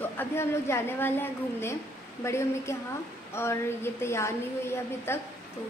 तो अभी हम लोग जाने वाले हैं घूमने। बड़ी मम्मी के यहाँ, और ये तैयार नहीं हुई है अभी तक तो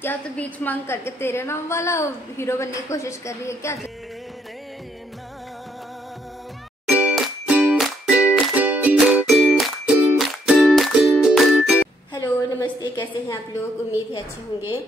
क्या तो बीच मांग करके तेरे नाम वाला हीरो बनने की कोशिश कर रही है क्या? हेलो, नमस्ते, कैसे हैं आप लोग? उम्मीद है अच्छे होंगे।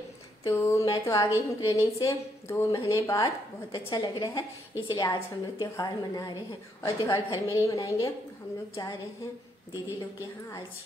तो मैं तो आ गई हूँ ट्रेनिंग से। दो महीने बाद बहुत अच्छा लग रहा है, इसलिए आज हम लोग त्यौहार मना रहे हैं। और त्यौहार घर में नहीं मनाएँगे, हम लोग जा रहे हैं। दीदी लोग के यहाँ आज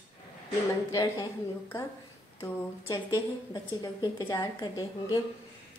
निमंत्रण है हम लोग का। तो चलते हैं, बच्चे लोग भी इंतज़ार कर रहे होंगे।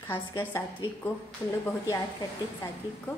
खासकर सात्विक को, हम लोग बहुत याद करते हैं सात्विक को।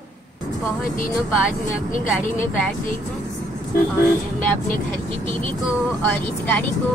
बहुत दिनों बाद मैं अपनी गाड़ी में बैठ रही हूँ और मैं अपने घर की टीवी को और इस गाड़ी को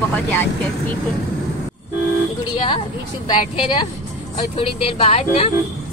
बहुत याद करती हूँ। गुड़िया अभी तू बैठे रह और थोड़ी देर बाद ना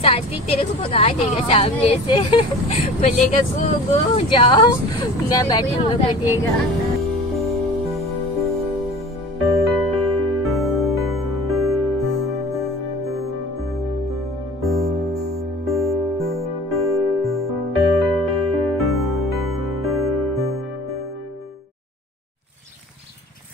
सात्विक तेरे को भगा देगा सामने से बोलेगा गो गो जाओ मैं बैठूँगा बोलेगा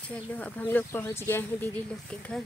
चलो अब हम लोग पहुँच गए हैं दीदी लोग के घर।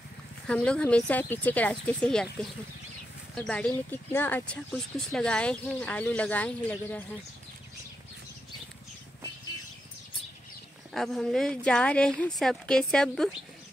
हम लोग हमेशा पीछे के रास्ते से ही आते हैं। और बाड़ी में कितना अच्छा कुछ कुछ लगाए हैं, आलू लगाए हैं, लग रहा है। अब हम लोग जा रहे हैं सब के सब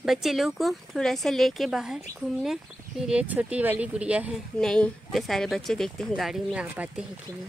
बच्चे लोग को थोड़ा सा लेके बाहर घूमने। फिर ये छोटी वाली गुड़िया है, नहीं तो सारे बच्चे देखते हैं, गाड़ी में आ पाते हैं कि नहीं।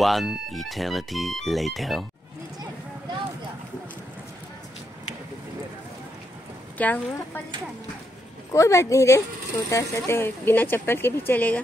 One eternity later. क्या हुआ? कोई बात नहीं रे, छोटा सा तो बिना चप्पल के भी चलेगा।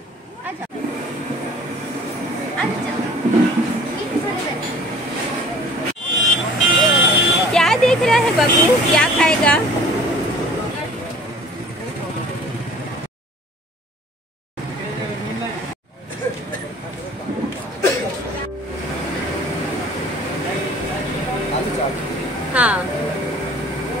क्या देख रहा है बबू? क्या खाएगा?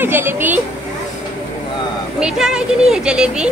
है जलेबी? मीठा है कि नहीं है जलेबी?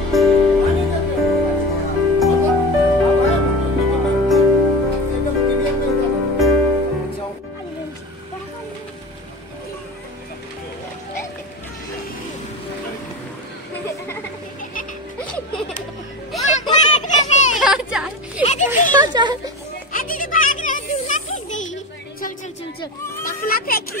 चल चल चल चल टकला फेंकी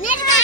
नेट का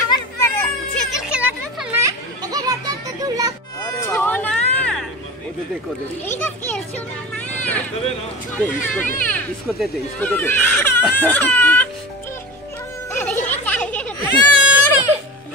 हमारे पर साइकिल खेलत में फलना अगर रहता तो दूल्हा छोना वो दे दे को दे। यही का खेल छोना दे इसको दे इसको दे दे इसको दे दे।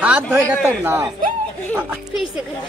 हाथ धोएगा तब ना। फिर से करो।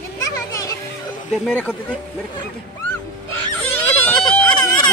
कितना जाएगा। दे मेरे को दे दे मेरे को दे दे।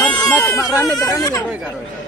मत मत मत रहने दे रहने दे। रोएगा रोएगा।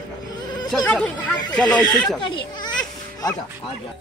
चल चल। चलो ऐसे चल। आजा आजा।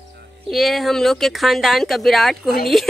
ये हम लोग के खानदान का विराट कोहली।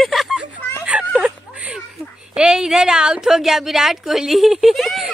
ए इधर आउट हो गया विराट कोहली।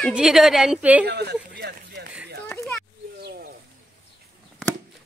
ज़ीरो रन पे।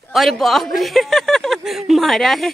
और रे मारा है।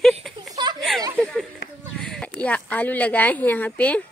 या आलू लगाए हैं यहाँ पे।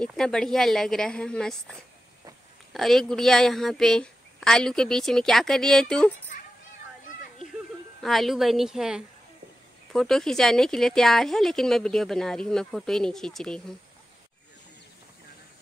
इतना बढ़िया लग रहा है मस्त। और एक गुड़िया, यहाँ पे आलू के बीच में क्या कर रही है तू? आलू बनी है। फ़ोटो खिंचाने के लिए तैयार है, लेकिन मैं वीडियो बना रही हूँ, मैं फ़ोटो ही नहीं खींच रही हूँ।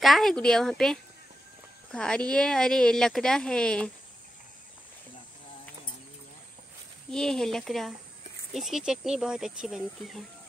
क्या है गुड़िया वहाँ पे? खा रही है, अरे लकड़ा है। ये है लकड़ा। इसकी चटनी बहुत अच्छी बनती है।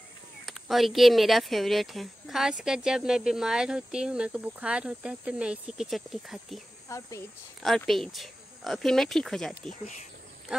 और ये मेरा फेवरेट है। खासकर जब मैं बीमार होती हूँ मेरे को बुखार होता है तो मैं इसी की चटनी खाती हूँ। और पेज? और पेज। और फिर मैं ठीक हो जाती हूँ।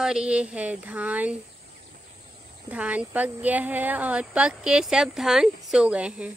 और ये है धान। धान पक गया है और पक के सब धान सो गए हैं।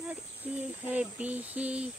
और ये है बीही।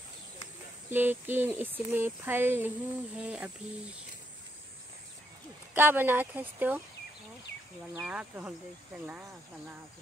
लेकिन इसमें फल नहीं है अभी। क्या बना था तो? बना तो हम देखते ना बना तो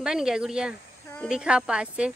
बन गया गुड़िया। हाँ। दिखा पास से।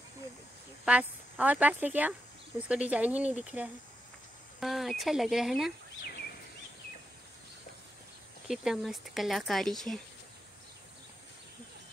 पास और पास लेके आओ। उसको डिज़ाइन ही नहीं दिख रहा है। हाँ अच्छा लग रहा है ना। कितना मस्त कलाकारी है।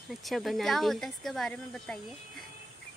अच्छा क्या बना दी। होता है इसके बारे में बताइए।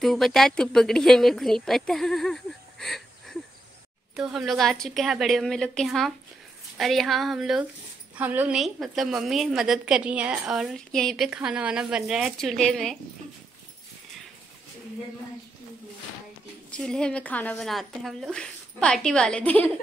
तू बता तू पकड़ी है मेरे को नहीं पता। तो हम लोग आ चुके हैं बड़े मम्मी लोग के यहाँ और यहाँ हम लोग हम लोग नहीं मतलब मम्मी मदद कर रही हैं और यहीं पे खाना वाना बन रहा है चूल्हे में। चूल्हे में खाना बनाते हैं हम लोग पार्टी वाले दिन।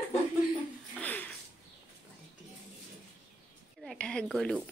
बैठा है गोलू।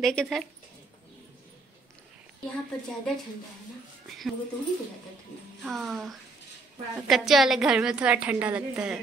देखे इधर। यहाँ पर ज़्यादा ठंडा है ना? हमको तुम ही ज़्यादा ठंडा। हाँ। कच्चे वाले घर में थोड़ा ठंडा लगता है।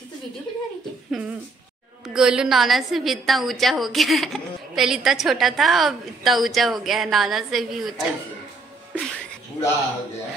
तो तू वीडियो बना रही हम्म। गोलू नाना से भी इतना ऊँचा हो गया है। पहले इतना छोटा था अब इतना ऊँचा हो गया है। नाना से भी ऊँचा। पूरा हो गया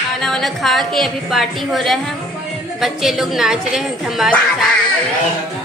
खाना वाना खा के अभी पार्टी हो रहा है। बच्चे लोग नाच रहे हैं, धमाल मचा रहे हैं।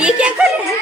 ये क्या कर रहा है?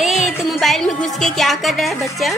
ए तो मोबाइल में घुस के क्या कर रहा है बच्चा?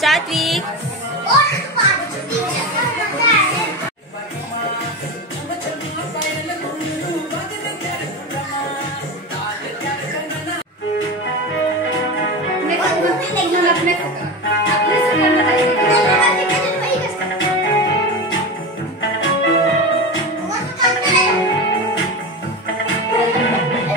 सात्विक।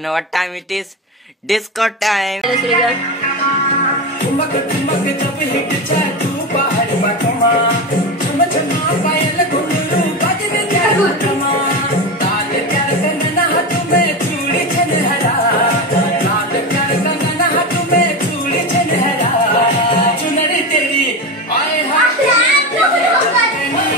You know what time it is? Disco time.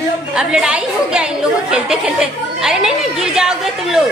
अब लड़ाई हो गया इन लोगों खेलते खेलते। अरे नहीं नहीं गिर जाओगे तुम लोग।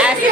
ऐसे।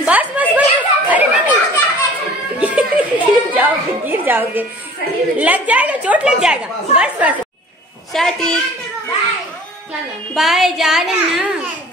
बस बस बस। अरे नहीं गिर जाओगे गिर जाओगे। लग जाएगा चोट लग जाएगा। बस बस। सात्विक बाय जा रहे हैं ना।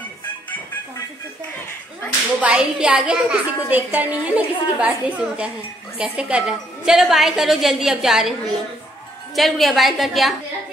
मोबाइल के आगे तो किसी को देखता नहीं है ना किसी की बात नहीं सुनता है। कैसे कर रहा है? चलो बाय करो जल्दी अब जा रहे हैं हम लोग। चल गुड़िया बाय कर क्या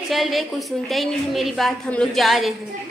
चल रे कोई सुनता ही नहीं है मेरी बात हम लोग जा रहे हैं।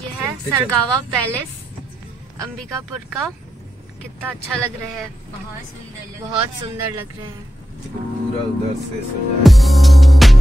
ये है सरगावा पैलेस अंबिकापुर का। कितना अच्छा लग रहा है। बहुत सुंदर बहुत सुंदर लग रहा है। पूरा उधर से सजाया।